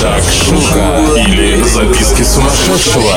Шакшука или записки сумасшедшего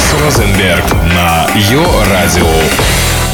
с Розенберг на Йо-Радио.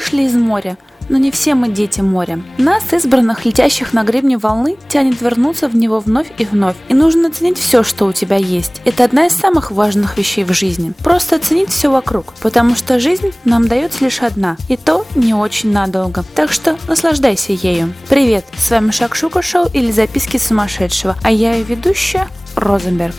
Вышли из моря, но не все мы дети моря. Нас, избранных, летящих на гребне волны, тянет вернуться в него вновь и вновь. И нужно оценить все, что у тебя есть. Это одна из самых важных вещей в жизни. Просто оценить все вокруг, потому что жизнь нам дается лишь одна, и то не очень надолго. Так что наслаждайся ею. Привет, с вами Шакшука Шоу или Записки сумасшедшего, а я ее ведущая Розенберг.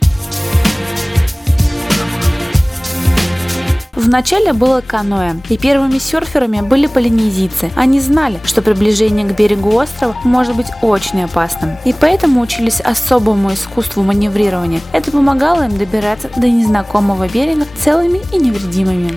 Вначале было каноэ, и первыми серферами были полинезийцы. Они знали, что приближение к берегу острова может быть очень опасным, и поэтому учились особому искусству маневрирования. Это помогало им добираться до незнакомого берега целыми и невредимыми.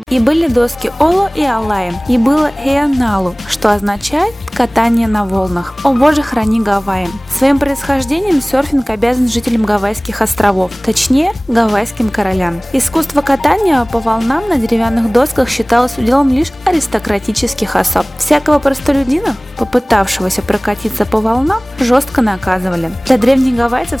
И были доски Оло и Алай, и было Эаналу, что означает катание на волнах. О боже, храни Гавайи. Своим происхождением серфинг обязан жителям Гавайских островов, точнее, гавайским королям. Искусство катания по волнам на деревянных досках считалось уделом лишь аристократических особ. Всякого простолюдина, попытавшегося прокатиться по волнам, жестко наказывали. Для древних гавайцев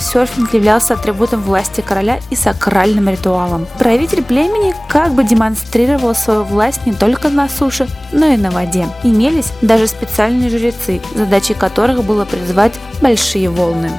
серфинг являлся атрибутом власти короля и сакральным ритуалом. Правитель племени как бы демонстрировал свою власть не только на суше, но и на воде. Имелись даже специальные жрецы, задачей которых было призвать большие волны.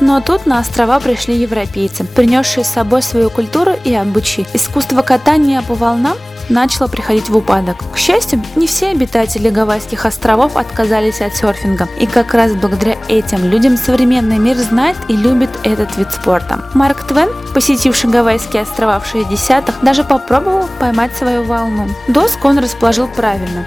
Но тут на острова пришли европейцы, принесшие с собой свою культуру и обычаи. Искусство катания по волнам начало приходить в упадок. К счастью, не все обитатели Гавайских островов отказались от серфинга, и как раз благодаря этим людям современный мир знает и любит этот вид спорта. Марк Твен, посетивший Гавайские острова в 60-х, даже попробовал поймать свою волну. Доску он расположил правильно,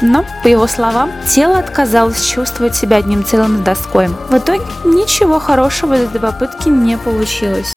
но, по его словам, тело отказалось чувствовать себя одним целым с доской. В итоге ничего хорошего из этой попытки не получилось.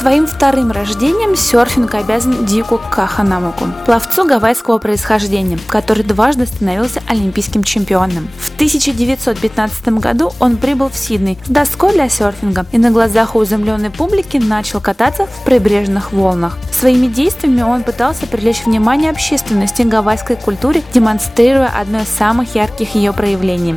Своим вторым рождением серфинг обязан Дику Каханамуку, пловцу гавайского происхождения, который дважды становился олимпийским чемпионом. В 1915 году он прибыл в Сидней с доской для серфинга и на глазах у изумленной публики начал кататься в прибрежных волнах. Своими действиями он пытался привлечь внимание общественности к гавайской культуре, демонстрируя одно из самых ярких ее проявлений.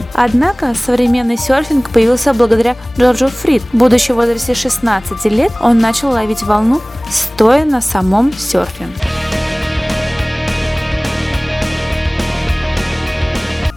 Однако современный серфинг появился благодаря Джорджу Фрид. Будучи в возрасте 16 лет, он начал ловить волну, стоя на самом серфе.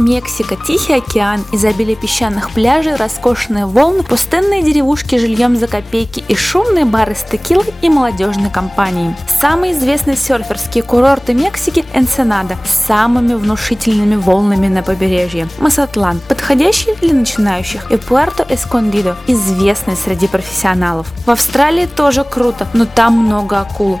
Мексика, Тихий океан, изобилие песчаных пляжей, роскошные волны, пустынные деревушки жильем за копейки и шумные бары с текилой и молодежной компанией. Самые известные серферские курорты Мексики – Энсенада с самыми внушительными волнами на побережье, Масатлан, подходящий для начинающих, и Пуэрто Эскондидо, известный среди профессионалов. В Австралии тоже круто, но там много акул,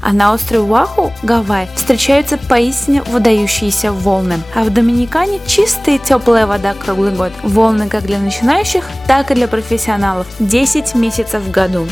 а на острове Уаху, Гавайи, встречаются поистине выдающиеся волны, а в Доминикане чисто Чистая и теплая вода круглый год. Волны как для начинающих, так и для профессионалов. 10 месяцев в году.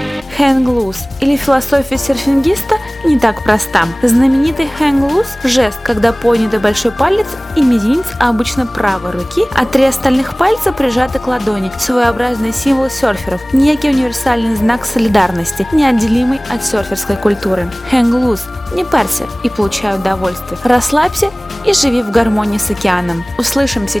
Hang или философия серфингиста не так проста. Знаменитый hang – жест, когда поднятый большой палец и мизинец обычно правой руки, а три остальных пальца прижаты к ладони. Своеобразный символ серферов, некий универсальный знак солидарности, неотделимый от серферской культуры. Hang не парься и получай удовольствие. Расслабься и живи в гармонии с океаном. Услышимся,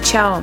чао!